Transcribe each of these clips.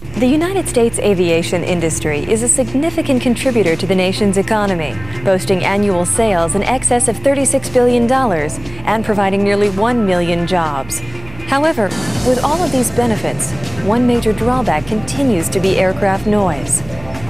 The United States aviation industry is a significant contributor to the nation's economy, boasting annual sales in excess of $36 billion and providing nearly 1 million jobs. However, with all of these benefits, one major drawback continues to be aircraft noise.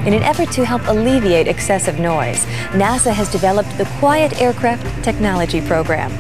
In an effort to help alleviate excessive noise, NASA has developed the Quiet Aircraft Technology Program.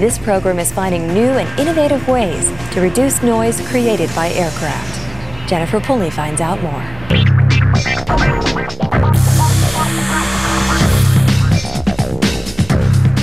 This program is finding new and innovative ways to reduce noise created by aircraft. Jennifer Pulley finds out more.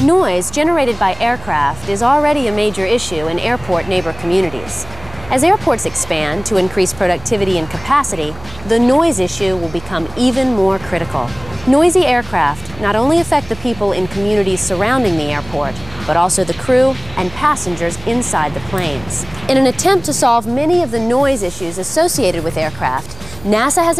Noise generated by aircraft is already a major issue in airport neighbor communities. As airports expand to increase productivity and capacity, the noise issue will become even more critical. Noisy aircraft not only affect the people in communities surrounding the airport, but also the crew and passengers inside the planes. In an attempt to solve many of the noise issues associated with aircraft, NASA has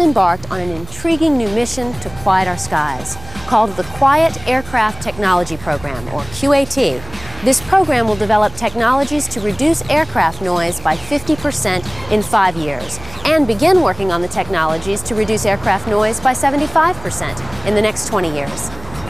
embarked on an intriguing new mission to quiet our skies, called the Quiet Aircraft Technology Program, or QAT. This program will develop technologies to reduce aircraft noise by 50% in five years and begin working on the technologies to reduce aircraft noise by 75% in the next 20 years.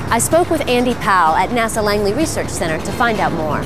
I spoke with Andy Powell at NASA Langley Research Center to find out more.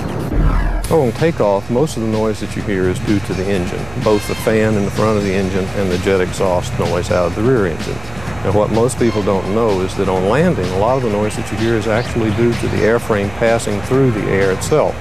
Oh, on takeoff, most of the noise that you hear is due to the engine, both the fan in the front of the engine and the jet exhaust noise out of the rear engine. And what most people don't know is that on landing, a lot of the noise that you hear is actually due to the airframe passing through the air itself.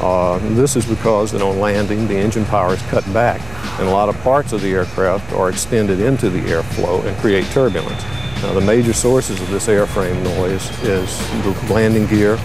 Uh, this is because that on landing, the engine power is cut back, and a lot of parts of the aircraft are extended into the airflow and create turbulence. Now, the major sources of this airframe noise is the landing gear,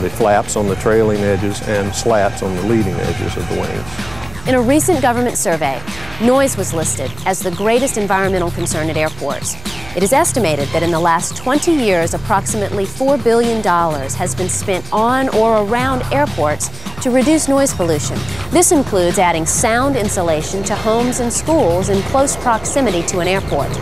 the flaps on the trailing edges, and slats on the leading edges of the wings. In a recent government survey, noise was listed as the greatest environmental concern at airports. It is estimated that in the last 20 years, approximately $4 billion has been spent on or around airports to reduce noise pollution. This includes adding sound insulation to homes and schools in close proximity to an airport.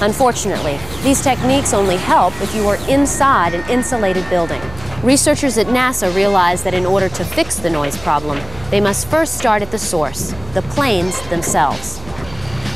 Unfortunately, these techniques only help if you are inside an insulated building. Researchers at NASA realize that in order to fix the noise problem, they must first start at the source, the planes themselves.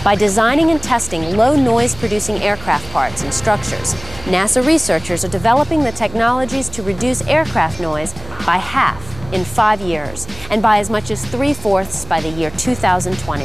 By designing and testing low noise producing aircraft parts and structures, NASA researchers are developing the technologies to reduce aircraft noise by half in five years and by as much as three fourths by the year 2020.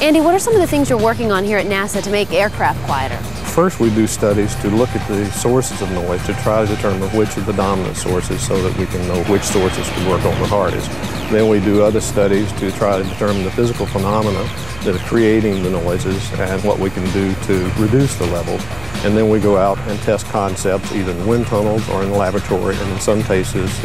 Andy, what are some of the things you're working on here at NASA to make aircraft quieter? First, we do studies to look at the sources of noise to try to determine which are the dominant sources so that we can know which sources to work on the hardest. Then we do other studies to try to determine the physical phenomena that are creating the noises and what we can do to reduce the levels. And then we go out and test concepts either in wind tunnels or in the laboratory and in some cases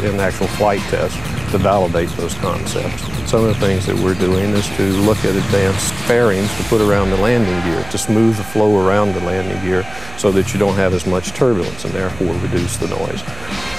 in actual flight tests to validate those concepts. Some of the things that we're doing is to look at advanced fairings to put around the landing gear to smooth the flow around the landing gear so that you don't have as much turbulence and therefore reduce the noise.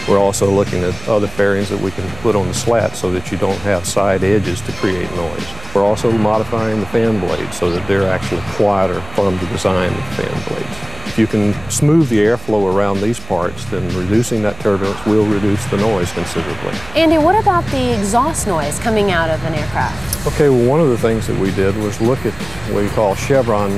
We're also looking at other fairings that we can put on the slat so that you don't have side edges to create noise. We're also modifying the fan blades so that they're actually quieter from the design of the fan blades. If you can smooth the airflow around these parts, then reducing that turbulence will reduce the noise considerably. Andy, what about the exhaust noise coming out of an aircraft? Okay, well, one of the things that we did was look at what we call chevron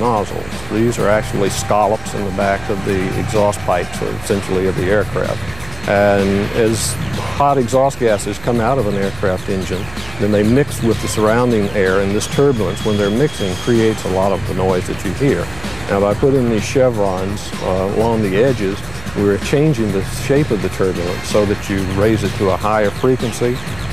nozzles. These are actually scallops in the back of the exhaust pipes, essentially, of the aircraft. And as hot exhaust gases come out of an aircraft engine, then they mix with the surrounding air, and this turbulence, when they're mixing, creates a lot of the noise that you hear. Now, by putting these chevrons uh, along the edges, we're changing the shape of the turbulence so that you raise it to a higher frequency,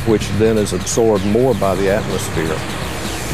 which then is absorbed more by the atmosphere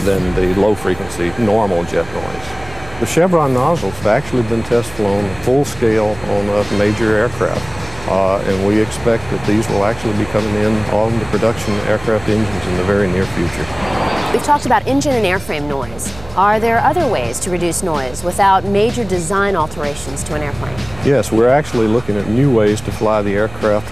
than the low frequency normal jet noise. The chevron nozzles have actually been test flown full scale on a major aircraft. Uh, and we expect that these will actually be coming in on the production aircraft engines in the very near future. We've talked about engine and airframe noise. Are there other ways to reduce noise without major design alterations to an airplane? Yes, we're actually looking at new ways to fly the aircraft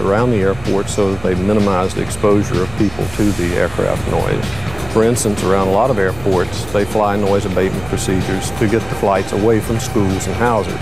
around the airport so that they minimize the exposure of people to the aircraft noise. For instance, around a lot of airports, they fly noise abatement procedures to get the flights away from schools and houses.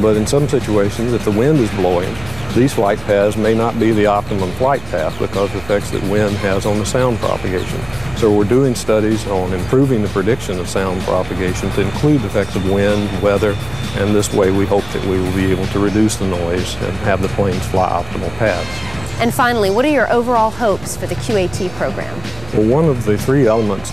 But in some situations, if the wind is blowing, these flight paths may not be the optimum flight path because of the effects that wind has on the sound propagation. So we're doing studies on improving the prediction of sound propagation to include the effects of wind, weather, and this way we hope that we will be able to reduce the noise and have the planes fly optimal paths. And finally, what are your overall hopes for the QAT program? Well, one of the three elements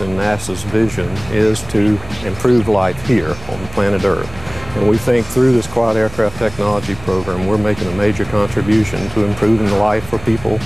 in NASA's vision is to improve life here on the planet Earth. And we think through this Quiet Aircraft Technology Program, we're making a major contribution to improving the life for people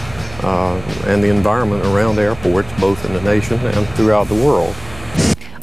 uh, and the environment around airports, both in the nation and throughout the world.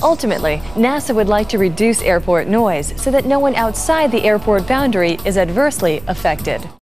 Ultimately, NASA would like to reduce airport noise so that no one outside the airport boundary is adversely affected.